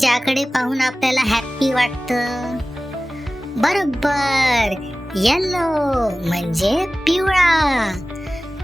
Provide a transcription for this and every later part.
ज्याकडे पाहून आपल्याला हॅप्पी वाटतं. बरोबर. येल्लो म्हणजे पिवळा.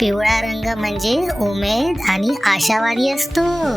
पिवळा रंग म्हणजे उमेद आणि आशावादी असतो.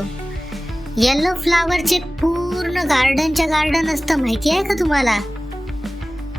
येलो फ्लावरचे पूर्ण गार्डनच्या गार्डन असतं माहिती आहे का तुम्हाला?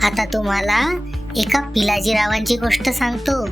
आता तुम्हाला एका पिलाजीरावांची गोष्ट सांगतो.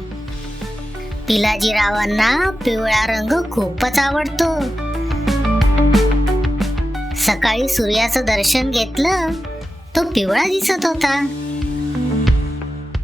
पिलाजीरावांना पिवळा रंग खूपच आवडतो. सकाळी सूर्याचं दर्शन घेतलं तो पिवळा दिसत होता.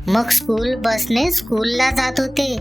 मग स्कूल बसने स्कूलला जात होते.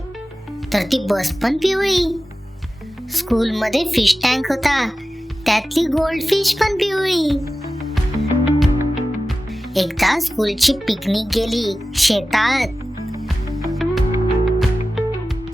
तर ती बस पण पिवळी. स्कूलमध्ये फिश टँक होता. त्यातली गोल्ड फिश पण पिवळी. एकदा स्कूलची पिकनिक गेली शेतात.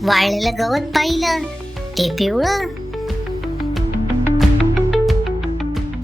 वाळलेलं गवत पाहिलं. ते पिवळं.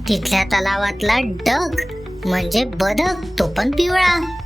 तिथल्या तलावातला डग म्हणजे बदक तो पण पिवळा.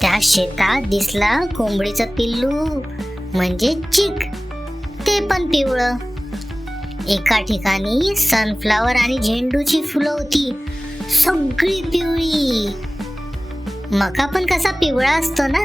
त्या शेतात दिसला कोंबडीचं पिल्लू म्हणजे चिक ते पण पिवळं. एका ठिकाणी सनफ्लावर आणि झेंडूची फुलं होती सगळी पिवळी. मका पण कसा पिवळा असतो ना?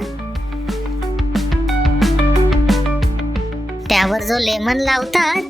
त्यावर जो लेमन लावतात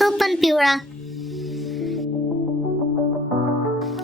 तो पण पिवळा.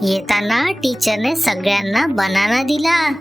येताना टीचरने सगळ्यांना बनाना दिला.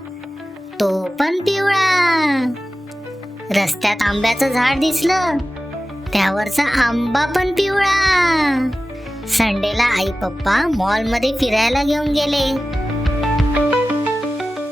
तो पण पिवळा. रस्त्यात आंब्याचं झाड दिसलं. त्यावरचा आंबा पण पिवळा. संडेला आई पप्पा मॉलमध्ये फिरायला घेऊन गेले.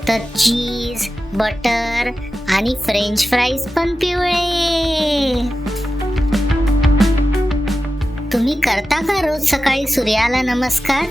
तर चीज बटर आणि फ्रेंच फ्राईज पण पिवळे. तुम्ही करता का रोज सकाळी सूर्याला नमस्कार?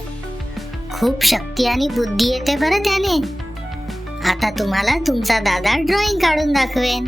खूप शक्ती आणि बुद्धी येते बरं त्याने. आता तुम्हाला तुमचा दादा ड्रॉइंग काढून दाखवेन.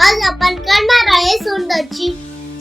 आज आपण करणार आहे सुंदरची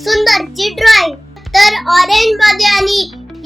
सुंदरची ड्रॉइंग तर ऑरेंजमध्ये आणि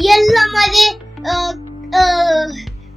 येल्लो मध्ये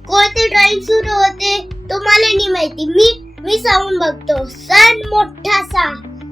कोणते ड्रॉइंग सुरू होते तुम्हाला नाही माहिती. मी मी सांगून बघतो. सन मोठासा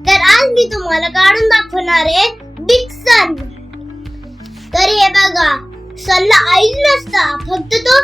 तर आज मी तुम्हाला काढून दाखवणार आहे बिग सन तर हे बघा सल्ला आईल नसता. फक्त तो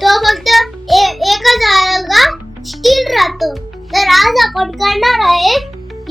तो फक्त ए- एका जागा स्टील राहतो. तर आज आपण करणार आहे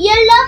yellow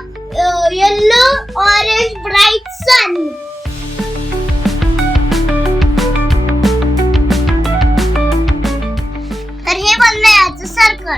yellow orange bright sun तर हे बनलंय याचं सर्कल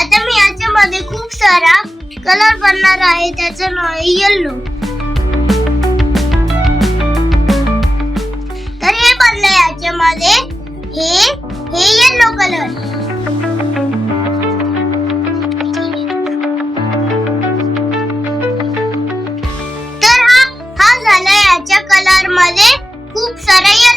आता मी याच्यामध्ये खूप सारा कलर बनणार आहे. त्याचं नाव येल्लो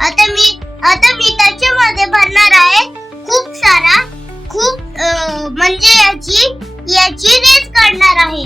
आता मी आता मी त्याच्यामध्ये भरणार आहे खूप सारा खूप म्हणजे याची याची रेस काढणार आहे.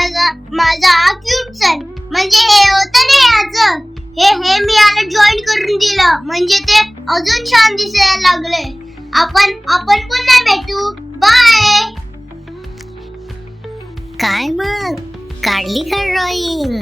माझा माझा माझा क्यूट सन म्हणजे हे होतं ना याचं. हे हे मी याला जॉईन करून दिलं. म्हणजे ते अजून छान दिसायला लागले. आपण आपण पुन्हा भेटू. बाय काय मग? काढली का ड्रॉइंग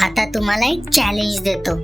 आता तुम्हाला एक चॅलेंज देतो.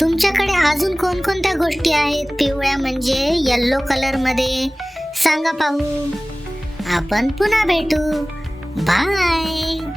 तुमच्याकडे अजून कोणकोणत्या गोष्टी आहेत? पिवळ्या म्हणजे येल्लो कलरमध्ये? सांगा पाहू. आपण पुन्हा भेटू. Bye.